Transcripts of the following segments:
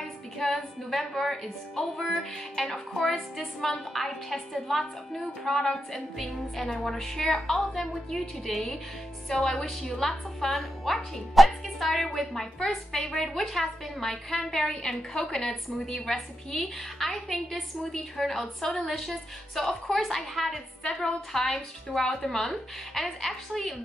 guys because November is over and of course this month I tested lots of new products and things and I want to share all of them with you today. So I wish you lots of fun watching. Let's get started with my first favorite which has been my cranberry and coconut smoothie recipe. I think this smoothie turned out so delicious so of course I had it several times throughout the month and it's actually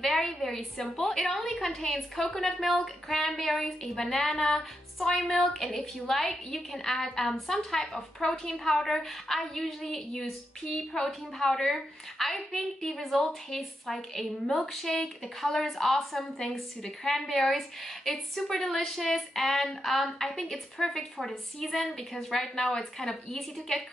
very very simple. It only contains coconut milk, cranberries, a banana, soy milk and if you like you can add um, some type of protein powder. I usually use pea protein powder. I think the result tastes like a milkshake. The color is awesome thanks to the cranberries. It's super delicious and um, I think it's perfect for the season because right now it's kind of easy to get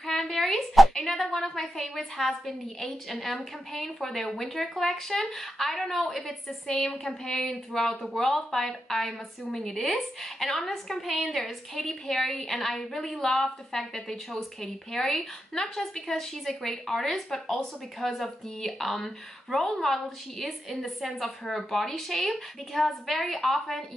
cranberries. Another one of my favorites has been the H&M campaign for their winter collection. I don't know if it's the same campaign throughout the world but I'm assuming it is. And on this campaign there is Katy Perry and I really love the fact that they chose Katy Perry not just because she's a great artist but also because of the um, role model she is in the sense of her body shape. Because very often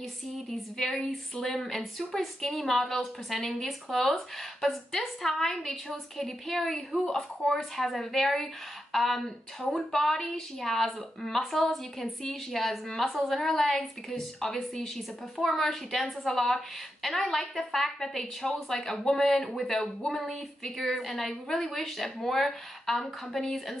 you see these very slim and super skinny models presenting these clothes but this time they chose Katy Perry who of course has a very um, toned body. She has muscles. You can see she has muscles in her legs because obviously she's a performer. She dances a lot. And I like the fact that they chose like a woman with a womanly figure. And I really wish that more um, companies and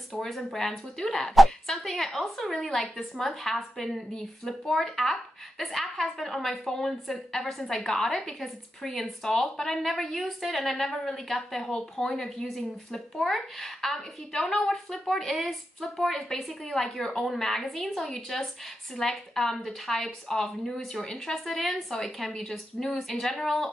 stores and brands would do that. Something I also really like this month has been the Flipboard app. This app has been on my phone since, ever since I got it because it's pre-installed, but I never used it and I never really got the whole point of using Flipboard. Um, if you don't know what Flipboard Flipboard is, Flipboard is basically like your own magazine. So you just select um, the types of news you're interested in. So it can be just news in general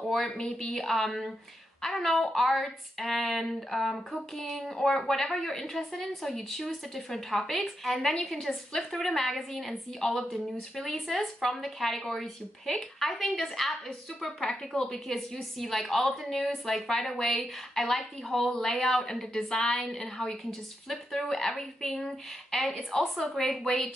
or maybe um, I don't know, arts and um, cooking or whatever you're interested in. So you choose the different topics and then you can just flip through the magazine and see all of the news releases from the categories you pick. I think this app is super practical because you see like all of the news like right away. I like the whole layout and the design and how you can just flip through everything. And it's also a great way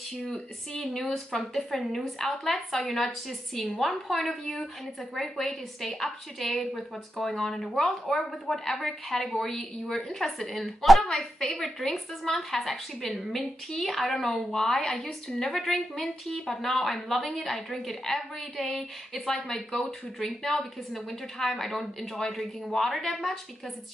to see news from different news outlets. So you're not just seeing one point of view and it's a great way to stay up to date with what's going on in the world world or with whatever category you are interested in. One of my favorite drinks this month has actually been mint tea. I don't know why. I used to never drink mint tea, but now I'm loving it. I drink it every day. It's like my go-to drink now because in the wintertime I don't enjoy drinking water that much because it's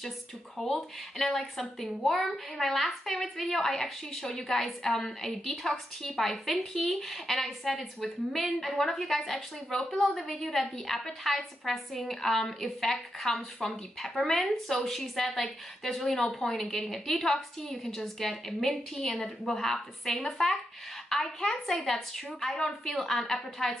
just too cold and I like something warm. In my last favorites video, I actually showed you guys um, a detox tea by Venti and I said it's with mint and one of you guys actually wrote below the video that the appetite suppressing um, effect comes from the peppermint. So she said like there's really no point in getting a detox tea. You can just get a mint tea and it will have the same effect. I can't say that's true. I don't feel an appetite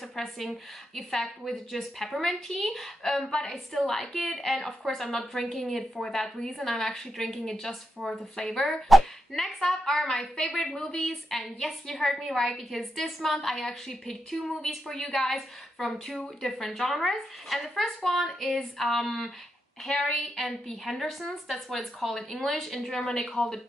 suppressing effect with just peppermint tea, um, but I still like it. And of course, I'm not drinking it for that reason. I'm actually drinking it just for the flavor. Next up are my favorite movies. And yes, you heard me right because this month I actually picked two movies for you guys from two different genres. And the first one is um, Harry and the Hendersons. That's what it's called in English. In German, they call it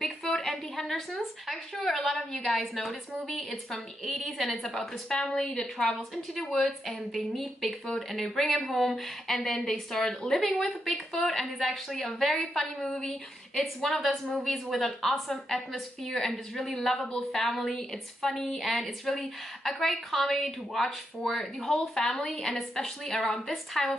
Bigfoot and the Hendersons. I'm sure a lot of you guys know this movie. It's from the 80s and it's about this family that travels into the woods and they meet Bigfoot and they bring him home and then they start living with Bigfoot and it's actually a very funny movie. It's one of those movies with an awesome atmosphere and this really lovable family. It's funny and it's really a great comedy to watch for the whole family and especially around this time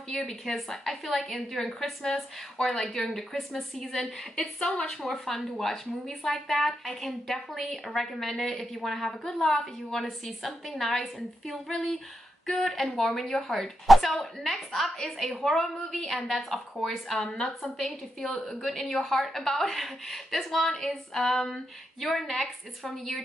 of year because I feel like in during Christmas or like during the Christmas season, it's so much more fun to watch movies like that. I can definitely recommend it if you want to have a good laugh, if you want to see something nice and feel really good and warm in your heart. So next up is a horror movie and that's of course um, not something to feel good in your heart about. this one is um, You're Next. It's from the year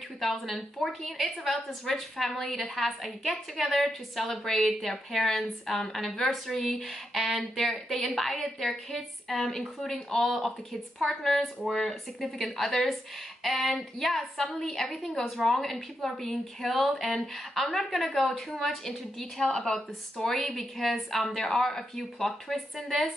2014. It's about this rich family that has a get-together to celebrate their parents' um, anniversary and they invited their kids, um, including all of the kids' partners or significant others. And yeah, suddenly everything goes wrong and people are being killed and I'm not gonna go too much into detail about the story because um, there are a few plot twists in this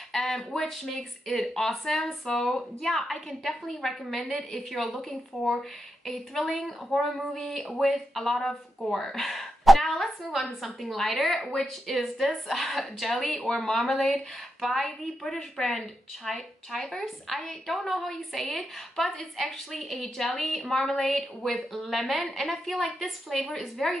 um, which makes it awesome so yeah I can definitely recommend it if you're looking for a thrilling horror movie with a lot of gore. Now let's move on to something lighter, which is this uh, jelly or marmalade by the British brand Chi Chivers. I don't know how you say it, but it's actually a jelly marmalade with lemon and I feel like this flavor is very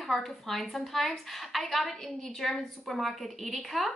hard to find sometimes. I got it in the German supermarket Edeka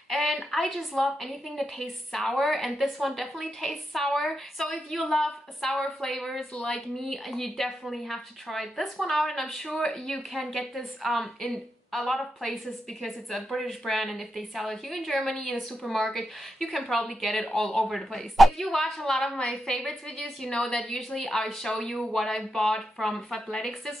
and I just love anything that tastes sour and this one definitely tastes sour. So if you love sour flavors like me, you definitely have to try this one out and I'm sure you can get this um, in a lot of places because it's a British brand and if they sell it here in Germany in a supermarket you can probably get it all over the place. If you watch a lot of my favorites videos you know that usually I show you what I bought from Fabletics this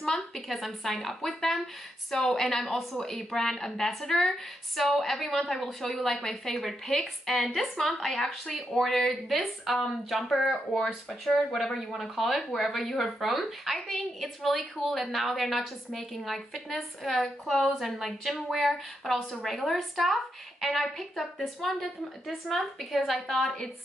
month because I'm signed up with them so and I'm also a brand ambassador so every month I will show you like my favorite picks and this month I actually ordered this um, jumper or sweatshirt whatever you want to call it wherever you are from. I think it's really cool that now they're not just making like fitness uh, clothes and like gym wear, but also regular stuff. And I picked up this one this month because I thought it's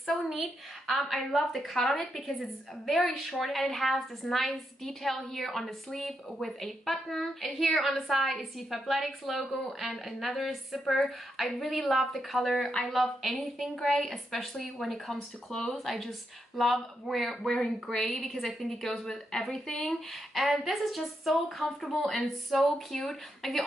so neat. Um, I love the cut on it because it's very short and it has this nice detail here on the sleeve with a button. And here on the side is the Fabletics logo and another zipper. I really love the color. I love anything gray, especially when it comes to clothes. I just love wear, wearing gray because I think it goes with everything. And this is just so comfortable and so cute. Like the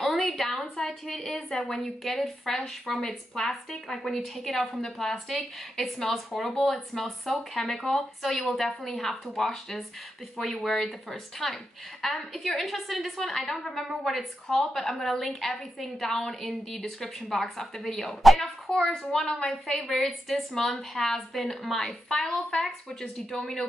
only downside to it is that when you get it fresh from its plastic, like when you take it out from the plastic, it smells horrible. It smells so chemical. So you will definitely have to wash this before you wear it the first time. Um, if you're interested in this one, I don't remember what it's called, but I'm gonna link everything down in the description box of the video. And of course, one of my favorites this month has been my Filofax, which is the Domino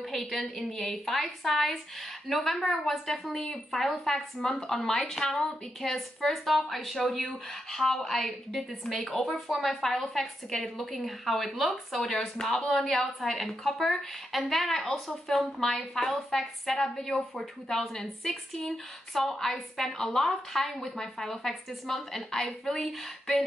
patent in the A5 size. November was definitely Filofax month on my channel because first off, I showed you how I did this makeover for my Filofax to get it looking how it looks. So there's marble on the outside and copper. And then I also filmed my Filofax setup video for 2016. So I spent a lot of time with my Filofax this month and I've really been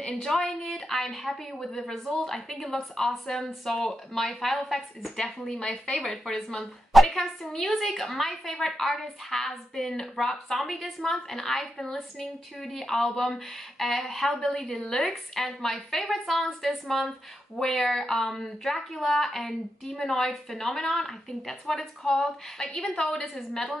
enjoying it. I'm happy with the result. I think it looks awesome. So my Filofax is definitely my favorite for this month. When it comes to music, my favorite artist has been Rob Zombie this month and I've been listening to the album uh, Hellbilly Deluxe and my favorite songs this month were um, Dracula and Demonoid Phenomenon, I think that's what it's called. Like even though this is metal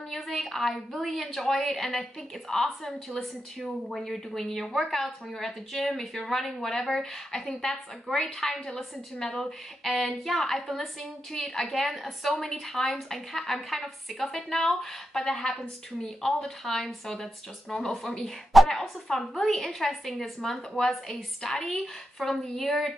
music, I really enjoy it and I think it's awesome to listen to when you're doing your workouts, when you're at the gym, if you're running, whatever. I think that's a great time to listen to metal and yeah, I've been listening to it again so many times I'm, I'm kind of sick of it now, but that happens to me all the time, so that's just normal for me. What I also found really interesting this month was a study from the year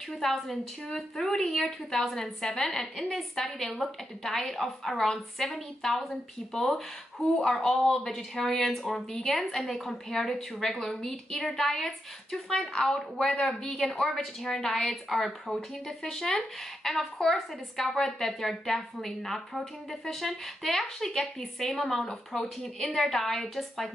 2002 through the year 2007, and in this study they looked at the diet of around 70,000 people who are all vegetarians or vegans, and they compared it to regular meat eater diets to find out whether vegan or vegetarian diets are protein deficient. And of course, they discovered that they're definitely not protein deficient deficient, they actually get the same amount of protein in their diet just like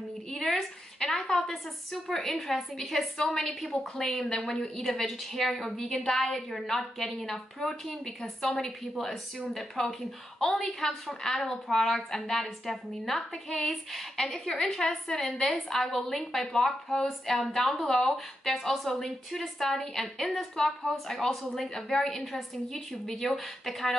meat eaters. And I thought this is super interesting because so many people claim that when you eat a vegetarian or vegan diet, you're not getting enough protein because so many people assume that protein only comes from animal products and that is definitely not the case. And if you're interested in this, I will link my blog post um, down below. There's also a link to the study and in this blog post, I also linked a very interesting YouTube video that kind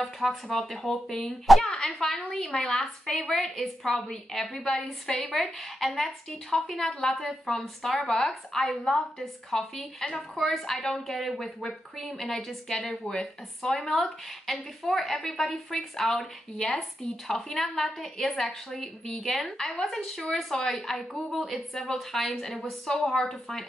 of talks about the whole thing. Yeah, and finally, my last favorite is probably everybody's favorite and that's the toffee nut latte from Starbucks. I love this coffee and of course I don't get it with whipped cream and I just get it with a soy milk. And before everybody freaks out, yes, the toffee nut latte is actually vegan. I wasn't sure so I, I googled it several times and it was so hard to find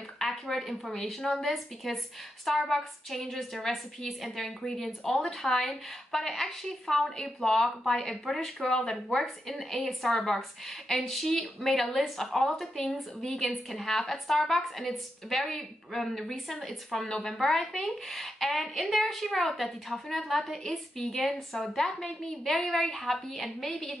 accurate information on this because Starbucks changes their recipes and their ingredients all the time. But I actually found a blog by a British girl that works in a Starbucks. And she made a list of all of the things vegans can have at Starbucks. And it's very um, recent, it's from November I think. And in there she wrote that the toffee nut latte is vegan. So that made me very very happy. And maybe it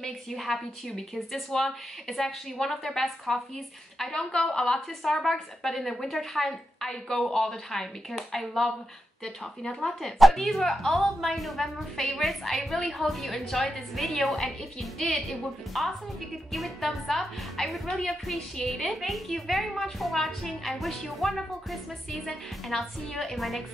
makes you happy too because this one is actually one of their best coffees. I don't go a lot to Starbucks but in the winter time I go all the time because I love the toffee nut latte. So these were all of my November favorites. I really hope you enjoyed this video and if you did, it would be awesome if you could give it thumbs up. I would really appreciate it. Thank you very much for watching. I wish you a wonderful Christmas season and I'll see you in my next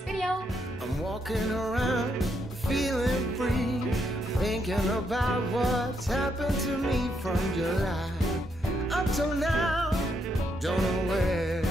video. I'm walking around feeling free, thinking about what's happened to me from July up till now. Don't know where,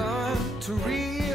come to read.